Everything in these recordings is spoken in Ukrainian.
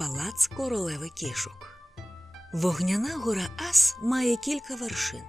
Палац королеви кішок. Вогняна гора Ас має кілька вершин.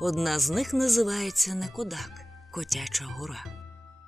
Одна з них називається Некодак Котяча гора.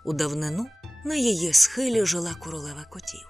У давнину на її схилі жила королева котів.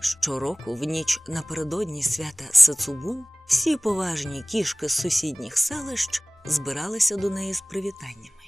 Щороку, в ніч напередодні свята Сецубун, всі поважні кішки з сусідніх селищ збиралися до неї з привітаннями.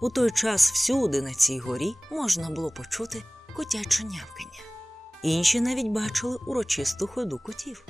У той час всюди на цій горі можна було почути котяче нявкання. Інші навіть бачили урочисту ходу котів.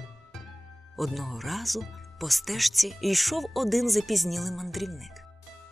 Одного разу по стежці йшов один запізнілий мандрівник.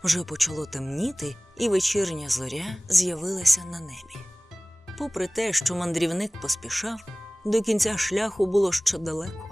Вже почало темніти, і вечірня зоря з'явилася на небі. Попри те, що мандрівник поспішав, до кінця шляху було ще далеко.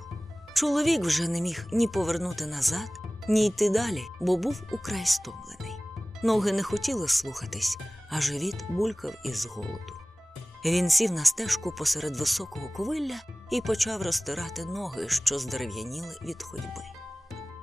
Чоловік вже не міг ні повернути назад, ні йти далі, бо був украй стомлений. Ноги не хотіли слухатись, а живіт булькав із голоду. Він сів на стежку посеред високого ковилля і почав розтирати ноги, що здерев'яніли від ходьби.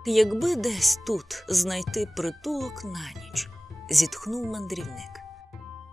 Якби десь тут знайти притулок на ніч, зітхнув мандрівник.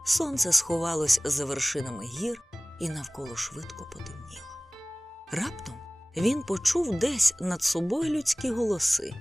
Сонце сховалось за вершинами гір і навколо швидко потемніло. Раптом він почув десь над собою людські голоси.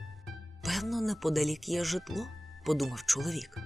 Певно, неподалік є житло, подумав чоловік.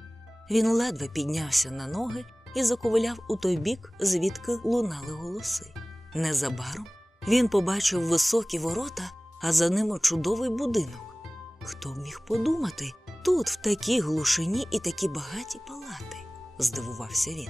Він ледве піднявся на ноги і заковиляв у той бік, звідки лунали голоси. Незабаром він побачив високі ворота, а за ними чудовий будинок. Хто б міг подумати, тут в такій глушині і такі багаті палати, здивувався він.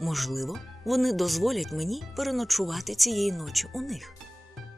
Можливо, вони дозволять мені переночувати цієї ночі у них.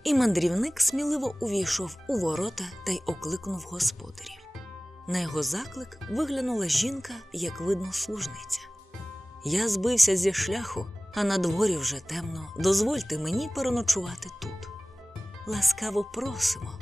І мандрівник сміливо увійшов у ворота та й окликнув господарів. На його заклик виглянула жінка, як видно, служниця. Я збився зі шляху, а на дворі вже темно. Дозвольте мені переночувати тут. Ласкаво просимо,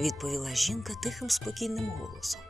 відповіла жінка тихим спокійним голосом.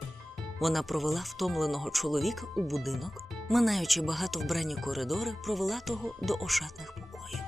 Вона провела втомленого чоловіка у будинок, минаючи багато вбрані коридори, провела того до ошатних покоїв.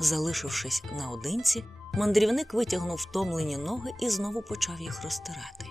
Залишившись наодинці, мандрівник витягнув втомлені ноги і знову почав їх розтирати.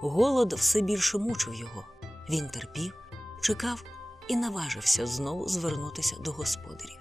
Голод все більше мучив його. Він терпів, чекав і наважився знову звернутися до господарів.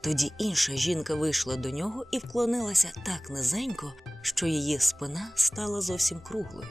Тоді інша жінка вийшла до нього і вклонилася так низенько, що її спина стала зовсім круглою.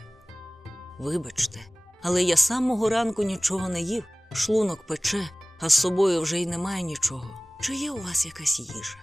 Вибачте, але я самого ранку нічого не їв, шлунок пече, а з собою вже й немає нічого. Чи є у вас якась їжа?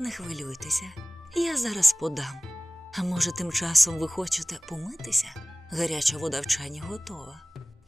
Не хвилюйтеся, я зараз подам. А може, тим часом ви хочете помитися? Гаряча вода в чані готова,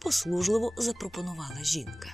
послужливо запропонувала жінка.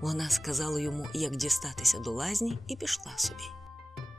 Вона сказала йому, як дістатися до лазні, і пішла собі.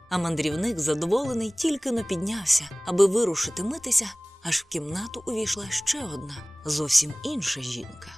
А мандрівник, задоволений, тільки но піднявся, аби вирушити митися, аж в кімнату увійшла ще одна, зовсім інша жінка.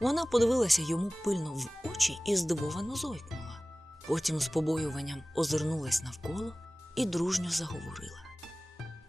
Вона подивилася йому пильно в очі і здивовано зойкнула. Потім з побоюванням озирнулась навколо і дружньо заговорила.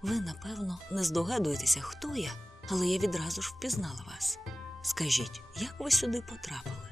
Ви, напевно, не здогадуєтеся, хто я, але я відразу ж впізнала вас. Скажіть, як ви сюди потрапили?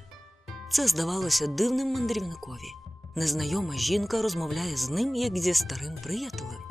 Це здавалося дивним мандрівникові. Незнайома жінка розмовляє з ним, як зі старим приятелем,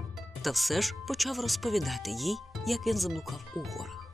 та все ж почав розповідати їй, як він заблукав у горах.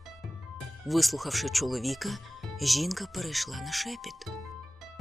Вислухавши чоловіка, жінка перейшла на шепіт.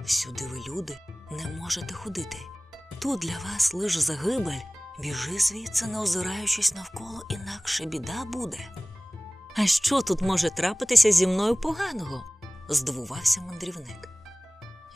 Всюди ви, люди, не можете ходити. Тут для вас лиш загибель. Біжи звідси, не озираючись навколо, інакше біда буде. А що тут може трапитися зі мною поганого? здивувався мандрівник.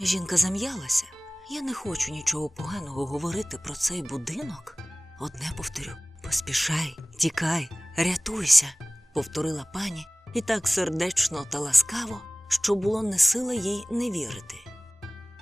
Жінка зам'ялася. Я не хочу нічого поганого говорити про цей будинок. Одне повторю поспішай, тікай, рятуйся, повторила пані і так сердечно та ласкаво, що було не сила їй не вірити.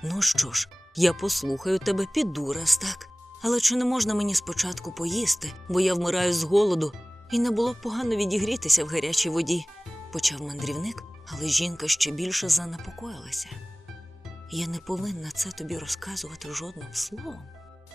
Ну що ж, я послухаю тебе, піду раз так. Але чи не можна мені спочатку поїсти, бо я вмираю з голоду, і не було б погано відігрітися в гарячій воді, почав мандрівник, але жінка ще більше занепокоїлася. Я не повинна це тобі розказувати жодним словом.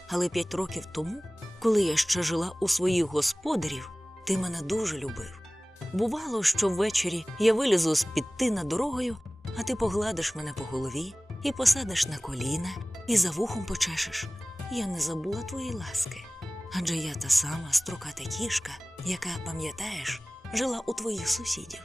Але п'ять років тому, коли я ще жила у своїх господарів, ти мене дуже любив. Бувало, що ввечері я вилізу з під тина дорогою, а ти погладиш мене по голові і посадиш на коліна, і за вухом почешеш. Я не забула твої ласки. Адже я та сама строката кішка, яка, пам'ятаєш, жила у твоїх сусідів.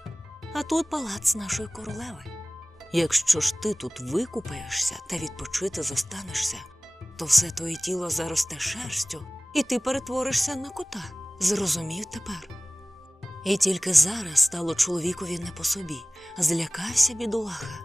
А тут палац нашої королеви. Якщо ж ти тут викупаєшся та відпочити зостанешся, то все твоє тіло заросте шерстю, і ти перетворишся на кота. Зрозумів тепер. І тільки зараз стало чоловікові не по собі, злякався бідолаха.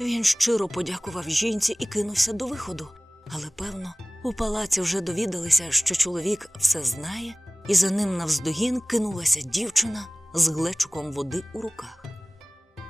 Він щиро подякував жінці і кинувся до виходу, але, певно, у палаці вже довідалися, що чоловік все знає, і за ним навздогін кинулася дівчина з глечуком води у руках.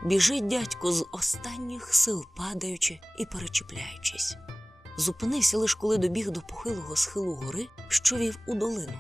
Біжить дядько з останніх сил, падаючи і перечіпляючись. Зупинився лише коли добіг до похилого схилу гори, що вів у долину.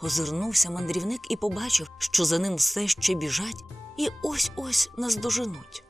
Озирнувся мандрівник і побачив, що за ним все ще біжать, і ось ось наздоженуть.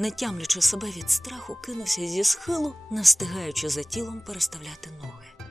Не тямлячи себе від страху, кинувся зі схилу, не встигаючи за тілом переставляти ноги.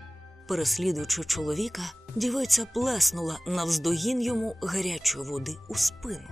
Переслідуючи чоловіка, дівиця плеснула навздогін йому гарячої води у спину.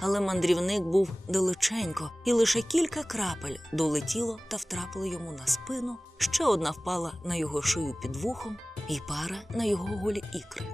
Але мандрівник був далеченько, і лише кілька крапель долетіло та втрапили йому на спину, ще одна впала на його шию під вухом, і пара на його голі ікри.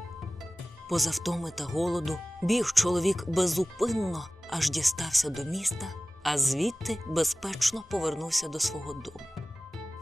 Поза втоми та голоду біг чоловік безупинно, аж дістався до міста, а звідти безпечно повернувся до свого дому.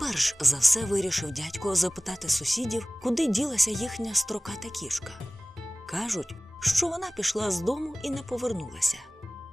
Перш за все вирішив дядько запитати сусідів, куди ділася їхня строката кішка. Кажуть, що вона пішла з дому і не повернулася.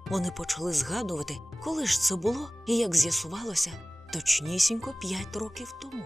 Вони почали згадувати, коли ж це було і як з'ясувалося, точнісінько п'ять років тому.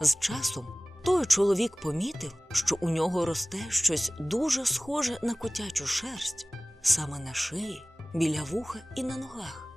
З часом той чоловік помітив, що у нього росте щось дуже схоже на котячу шерсть, саме на шиї, біля вуха і на ногах,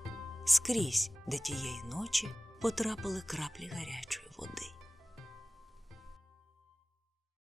скрізь, де тієї ночі потрапили краплі гарячої води.